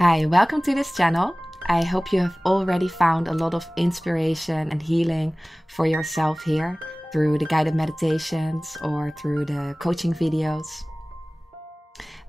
Hi, welcome to this channel. I hope you have already found a lot of inspiration and healing for yourself here through the guided meditations or through the coaching videos.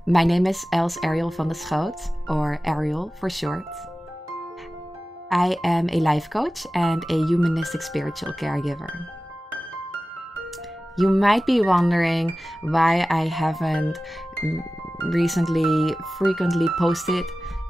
My name is Els Arial van de Schoot, or Arial for short. I am a life coach and a humanistic spiritual caregiver. You might be wondering why I haven't recently frequently posted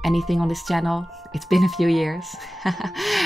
anything on this channel. It's been a few years.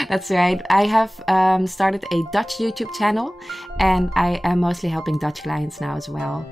That's right. I have um, started a Dutch YouTube channel and I am mostly helping Dutch clients now as well.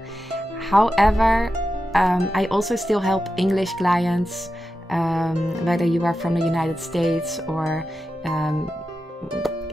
However, um, I also still help English clients, um, whether you are from the United States or um,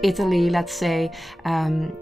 Italy, let's say. Um,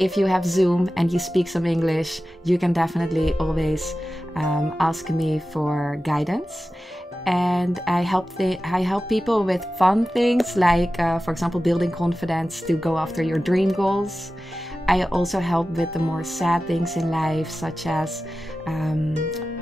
if you have Zoom and you speak some English, you can definitely always um, ask me for guidance. And I help the, I help people with fun things like, uh, for example, building confidence to go after your dream goals. I also help with the more sad things in life, such as um,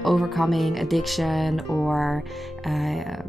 overcoming addiction or uh,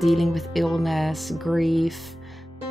dealing with illness, grief,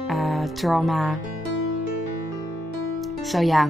uh, trauma so yeah.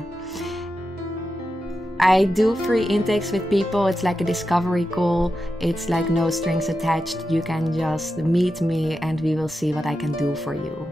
I do free intakes with people. It's like a discovery call. It's like no strings attached. You can just meet me and we will see what I can do for you.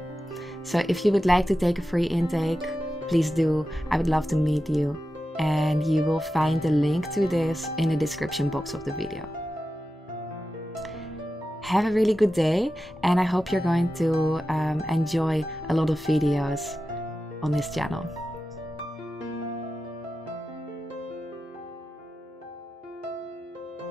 So if you would like to take a free intake, please do. I would love to meet you. And you will find the link to this in the description box of the video. Have a really good day, and I hope you're going to um, enjoy a lot of videos on this channel.